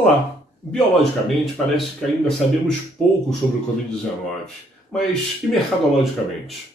Olá! Biologicamente, parece que ainda sabemos pouco sobre o Covid-19, mas e mercadologicamente?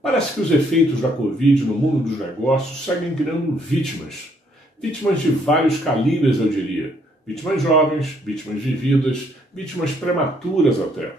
Parece que os efeitos da Covid no mundo dos negócios seguem criando vítimas. Vítimas de vários calibres, eu diria. Vítimas jovens, vítimas vividas, vítimas prematuras até.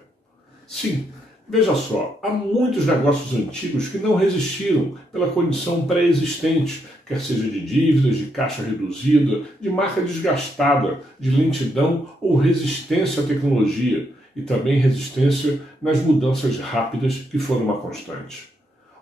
Sim, Veja só, há muitos negócios antigos que não resistiram pela condição pré-existente, quer seja de dívidas, de caixa reduzida, de marca desgastada, de lentidão ou resistência à tecnologia, e também resistência nas mudanças rápidas que foram uma constante.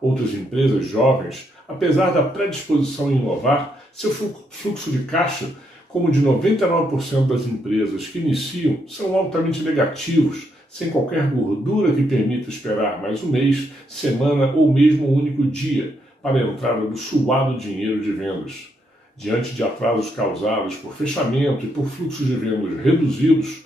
Outras empresas jovens, apesar da predisposição em inovar, seu fluxo de caixa, como de 99% das empresas que iniciam, são altamente negativos sem qualquer gordura que permita esperar mais um mês, semana ou mesmo um único dia para a entrada do suado dinheiro de vendas. Diante de atrasos causados por fechamento e por fluxos de vendas reduzidos,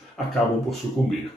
acabam por sucumbir.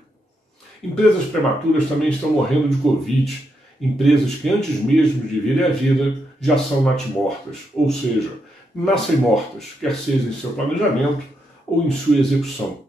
Empresas prematuras também estão morrendo de Covid. Empresas que antes mesmo de virem à vida já são natimortas, ou seja, nascem mortas, quer seja em seu planejamento ou em sua execução.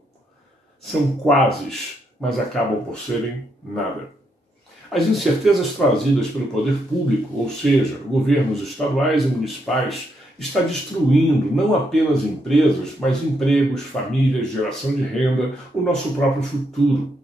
São quases mas acabam por serem nada. As incertezas trazidas pelo poder público, ou seja, governos estaduais e municipais, está destruindo não apenas empresas, mas empregos, famílias, geração de renda, o nosso próprio futuro.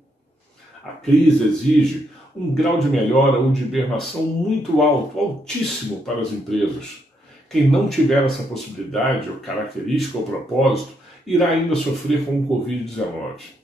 A crise exige um grau de melhora ou de hibernação muito alto, altíssimo para as empresas. Quem não tiver essa possibilidade, ou característica ou propósito, irá ainda sofrer com o Covid-19.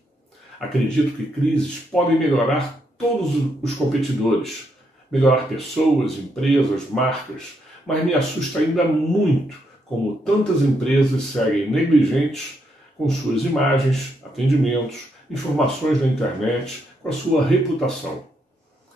Acredito que crises podem melhorar todos os competidores, melhorar pessoas, empresas, marcas, mas me assusta ainda muito como tantas empresas seguem negligentes com suas imagens, atendimentos, informações na internet, com a sua reputação.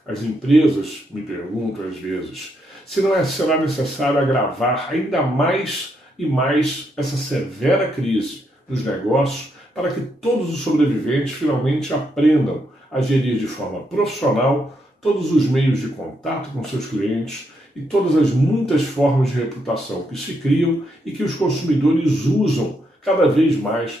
As empresas, me perguntam às vezes, se não é, será necessário agravar ainda mais e mais essa severa crise dos negócios para que todos os sobreviventes finalmente aprendam a gerir de forma profissional todos os meios de contato com seus clientes e todas as muitas formas de reputação que se criam e que os consumidores usam cada vez mais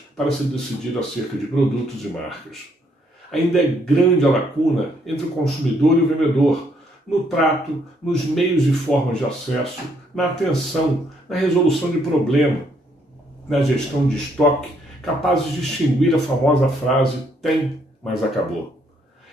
para se decidir acerca de produtos e marcas. Ainda é grande a lacuna entre o consumidor e o vendedor, no trato, nos meios e formas de acesso, na atenção, na resolução de problema, na gestão de estoque capazes de extinguir a famosa frase tem, mas acabou.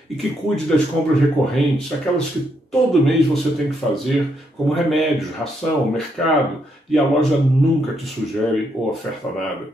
E que cuide das compras recorrentes, aquelas que todo mês você tem que fazer, como remédios, ração, mercado, e a loja nunca te sugere ou oferta nada.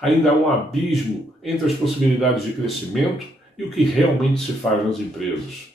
Ainda há um abismo entre as possibilidades de crescimento e o que realmente se faz nas empresas.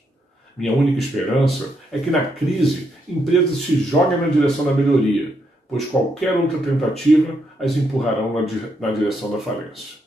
Minha única esperança é que na crise empresas se joguem na direção da melhoria, pois qualquer outra tentativa as empurrarão na, direção da falência.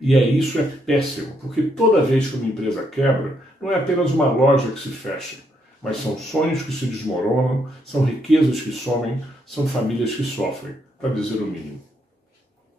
E é isso é péssimo, porque toda vez que uma empresa quebra, não é apenas uma loja que se fecha, mas são sonhos que se desmoronam, são riquezas que somem, são famílias que sofrem, para dizer o mínimo.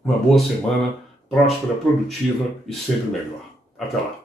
Uma boa semana, próspera, produtiva e sempre melhor. Até lá!